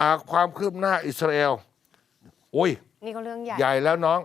อ่าความคืบหน้าอิสราเอลโอ้ย นี่ก็เรื่องใหญ่ ใหญ่แล้วน้อง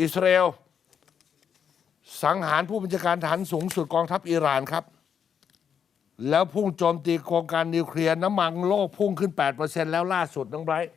อิสราเอลสังหารผู้บัญชาการฐานสูงสุดกองทัพอิหร่านครับ แล้วพุ่งโจมตีโครงการนิวเคลียร์น้ำมันโลกพุ่งขึ้น 8%แล้วล่าสุดน้องไบรท์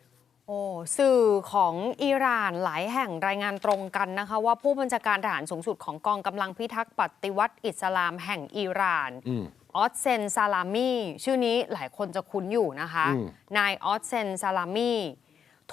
โอ้สื่อของอิหร่านหลายแห่งรายงานตรงกันนะคะ ว่าผู้บัญชาการทหารสูงสุดของกองกำลังพิทักษ์ปฏิวัติอิสลามแห่งอิหร่าน อืม ออสเซนซาลามีชื่อนี้หลายคนจะคุ้นอยู่นะคะอืมนายออสเซนซาลามี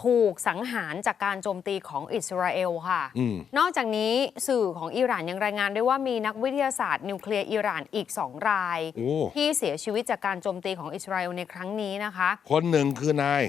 ถูกสังหารจากการโจมตีของอิสราเอลค่ะอืมนอกจากนี้สื่อของอิหร่านยังรายงานด้วยว่ามีนักวิทยาศาสตร์นิวเคลียร์อิหร่านอีกสองรายโอ้ที่เสียชีวิตจากการโจมตีของอิสราเอลในครั้งนี้นะคะ คนหนึ่งคือนาย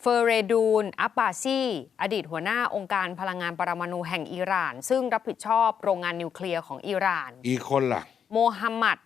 เฟอร์เรดูนอับบาซีอดีตหัวหน้าองค์การพลังงานปรมาณูแห่งอิหร่าน ซึ่งรับผิดชอบโรงงานนิวเคลียร์ของอิหร่าน อีกคนล่ะ โมฮัมหมัด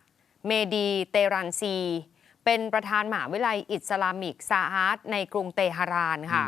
เมดีเตรันซี เป็นประธานมหาวิทยาลัยอิสลามิกซาฮาร์ดในกรุงเตหะรานค่ะ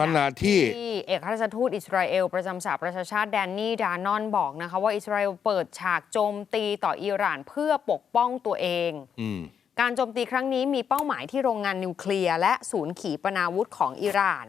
ขณะที่ที่เอกอัครราชทูตอิสราเอล ประจำสหประชาชาติแดนนี่ดานอนบอกนะคะ ว่าอิสราเอลเปิดฉากโจมตีต่ออิหร่านเพื่อปกป้องตัวเองอืมการโจมตีครั้งนี้มีเป้าหมายที่โรงงานนิวเคลียร์และศูนย์ขีปนาวุธของอิหร่าน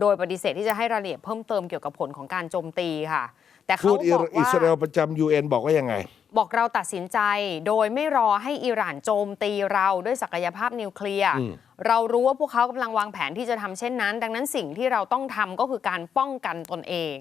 โดยปฏิเสธที่จะให้รายละเอียดเพิ่มเติมเกี่ยวกับผลของการโจมตีค่ะ แต่พูเขาดอิบรอกอิว่า สราเอลประจำยูเอ็นบอกว่ายังไง บอกเราตัดสินใจโดยไม่รอให้อิหร่านโจมตีเราด้วยศักยภาพนิวเคลียร์ อืม เรารู้ว่าพวกเขากำลังวางแผนที่จะทำเช่นนั้น ดังนั้นสิ่งที่เราต้องทำก็คือการป้องกันตนเอง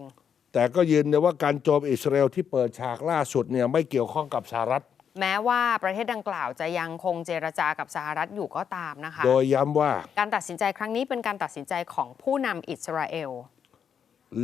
แต่ก็ยืนยันว่าการโจมอิสราเอลที่เปิดฉากล่าสุดเนี่ยไม่เกี่ยวข้องกับสหรัฐ แม้ว่าประเทศดังกล่าวจะยังคงเจรจากับสหรัฐอยู่ก็ตามนะคะ โดยย้ำว่า การตัดสินใจครั้งนี้เป็นการตัดสินใจของผู้นำอิสราเอล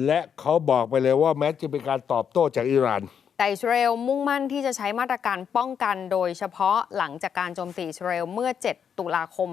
และเขาบอกไปเลยว่าแม้จะเป็นการตอบโต้จากอิหร่าน แต่อิสราเอลมุ่งมั่นที่จะใช้มาตรการป้องกันโดยเฉพาะหลังจากการโจมตีอิสราเอลเมื่อ 7 ตุลาคม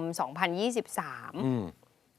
2023อืม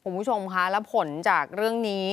คุณผู้ชมคะ และผลจากเรื่องนี้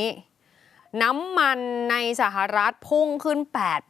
น้ำมันในสหรัฐพุ่งขึ้น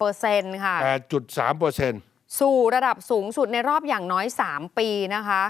8%ค่ะ8.3เปอร์เซ็นต์สู่ระดับสูงสุดในรอบอย่างน้อย 3 ปีนะคะ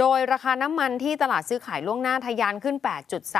โดยราคาน้ำมันที่ตลาดซื้อขายล่วงหน้าทะยานขึ้น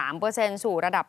8.3%สู่ระดับ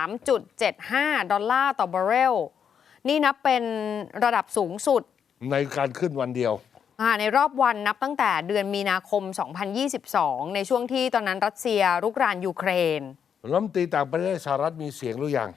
73.75 ดอลลาร์ต่อบาร์เรล นี่นับเป็นระดับสูงสุด ในการขึ้นวันเดียวอ่าในรอบวันนับตั้งแต่เดือนมีนาคม 2022 ในช่วงที่ตอนนั้นรัสเซียรุกรานยูเครนรัฐมนตรีต่างประเทศสหรัฐมีเสียงหรือยัง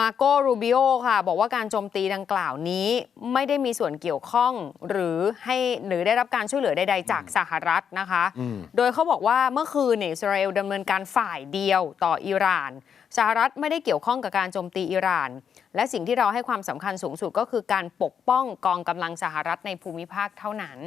มาโกรูบิโอค่ะ บอกว่าการโจมตีดังกล่าวนี้ ไม่ได้มีส่วนเกี่ยวข้องหรือให้หรือได้รับการช่วยเหลือใด ๆ จากสหรัฐนะคะอืมโดยเขาบอกว่าเมื่อคืนเนี่ยอิสราเอลดำเนินการฝ่ายเดียวต่ออิหร่าน สหรัฐไม่ได้เกี่ยวข้องกับการโจมตีอิหร่าน และสิ่งที่เราให้ความสำคัญสูงสุดก็คือการปกป้องกองกำลังสหรัฐในภูมิภาคเท่านั้น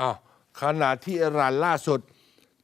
อ้าวขณะที่อิหร่านล่าสุด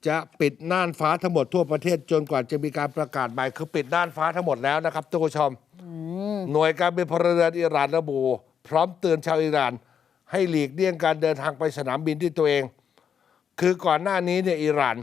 จะปิดน่านฟ้าทั้งหมดทั่วประเทศจนกว่าจะมีการประกาศใหม่คือปิดน่านฟ้าทั้งหมดแล้วนะครับทุกผู้ชม หน่วยการบินพลเรือนอิหร่านระบุ พร้อมเตือนชาวอิหร่าน ให้หลีกเลี่ยงการเดินทางไปสนามบินที่ตัวเอง คือก่อนหน้านี้เนี่ยอิหร่าน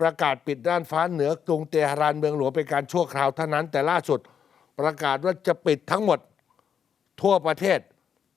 ประกาศปิดด้านฟ้าเหนือกรุงเตหะรานเมืองหลวงเป็นการชั่วคราวเท่านั้น แต่ล่าสุดประกาศว่าจะปิดทั้งหมดทั่วประเทศ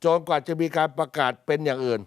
จนกว่าจะมีการประกาศเป็นอย่างอื่น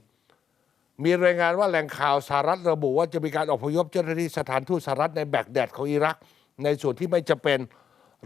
มีรายงานว่าแหล่งข่าวสหรัฐระบุว่าจะมีการอพยพเจ้าหน้าที่สถานทูตสหรัฐในแบกแดดของอิรัก ในส่วนที่ไม่จะเป็น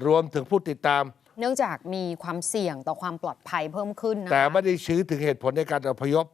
รวมถึงผู้ติดตาม เนื่องจากมีความเสี่ยงต่อความปลอดภัยเพิ่มขึ้นนะคะแต่ไม่ได้ชี้ถึงเหตุผลในการอพยพ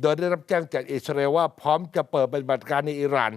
โดยได้รับแจ้งจากอิสราเอลว่าพร้อมจะเปิดปฏิบัติการในอิหร่าน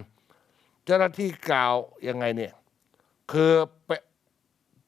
เจ้าหน้าที่กล่าวยังไงเนี่ย คือเป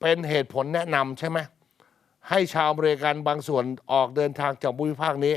เป็นเหตุผลแนะนำใช่ไหมให้ชาวอเมริกันบางส่วนออกเดินทางจากภูมิภาคนี้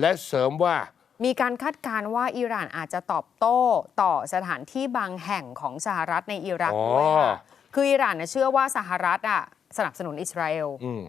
และเสริมว่า มีการคาดการณ์ว่าอิหร่านอาจจะตอบโต้ต่อสถานที่บางแห่งของสหรัฐในอิรักอ๋อด้วยค่ะ คืออิหร่านน่ะเชื่อว่าสหรัฐอะ สนับสนุนอิสราเอลอืม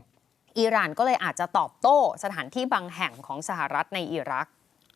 อิหร่านก็เลยอาจจะตอบโต้สถานที่บางแห่งของสหรัฐในอิรัก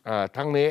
อ่าทั้งนี้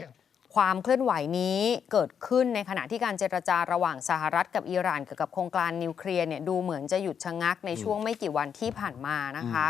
ความเคลื่อนไหวนี้เกิดขึ้นในขณะที่การเจรจาระหว่างสหรัฐกับอิหร่านเกี่ยวกับโครงการนิวเคลียร์เนี่ยดูเหมือนจะหยุดชะงักในช่วงไม่กี่วันที่ผ่านมานะคะ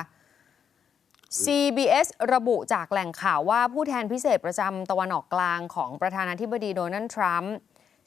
CBS ระบุจากแหล่งข่าวว่าผู้แทนพิเศษประจำตะวันออกกลางของประธานาธิบดีโดนัลด์ทรัมป์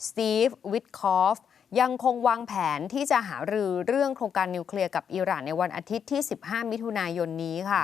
สตีฟวิทคอฟ ยังคงวางแผนที่จะหารือเรื่องโครงการนิวเคลียร์กับอิหร่านในวันอาทิตย์ที่ 15 มิถุนายนนี้ค่ะ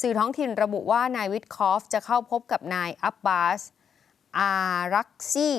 สื่อท้องถิ่นระบุว่านายวิทคอฟจะเข้าพบกับนายอับบาส อารักซี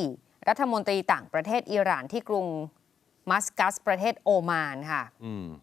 รัฐมนตรีต่างประเทศอิหร่านที่กรุงมัสกัสประเทศโอมานค่ะอืมเ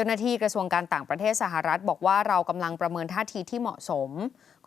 จ้าหน้าที่กระทรวงการต่างประเทศสหรัฐ บอกว่าเรากำลังประเมินท่าทีที่เหมาะสม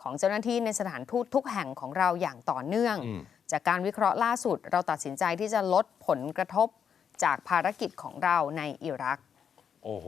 ของเจ้าหน้าที่ในสถานทูตทุกแห่งของเราอย่างต่อเนื่องอืมจากการวิเคราะห์ล่าสุด เราตัดสินใจที่จะลดผลกระทบจากภารกิจของเราในอิรัก โอ้โห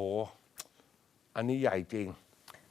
อันนี้ใหญ่จริง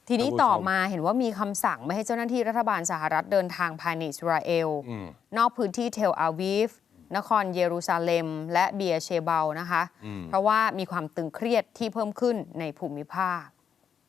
ทีนี้ท่านผู้ชมต่อมาเห็นว่ามีคำสั่งไม่ให้เจ้าหน้าที่รัฐบาลสหรัฐเดินทางภายในอิสราเอลอืมนอกพื้นที่เทลอาวีฟ นครเยรูซาเล็ม และเบียร์เชเบานะคะ เพราะว่ามีความตึงเครียดที่เพิ่มขึ้นในภูมิภาค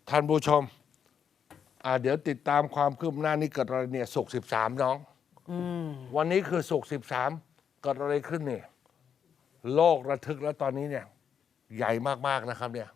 ท่านผู้ชมอ่าเดี๋ยวติดตามความคืบหน้านี้เกิดอะไรเนี่ยสุกสิบสามน้องวันนี้คือสุกสิบสามเกิดอะไรขึ้นเนี่ยโลกระทึกแล้วตอนนี้เนี่ย ใหญ่มากๆนะครับเนี่ย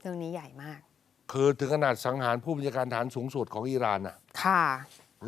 เรื่องนี้ใหญ่มาก คือถึงขนาดสังหารผู้บัญชาการฐานสูงสุดของอิหร่านนะค่ะ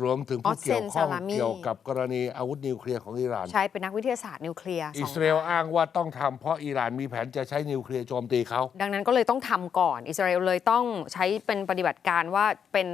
รวมถึงผู้เกี่ยวข้องออสเซนซาลามีเกี่ยวกับกรณีอาวุธนิวเคลียร์ของอิหร่าน ใช่เป็นนักวิทยาศาสตร์นิวเคลียร์สอิองสราเอลอ้างว่าต้องทำเพราะอิหร่านมีแผนจะใช้นิวเคลียร์โจมตีเขา ดังนั้นก็เลยต้องทำก่อน อิสราเอลเลยต้องใช้เป็นปฏิบัติการว่าเป็น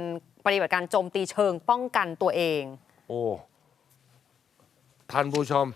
ปฏิบัติการโจมตีเชิงป้องกันตัวเอง โอ้ท่านผู้ชม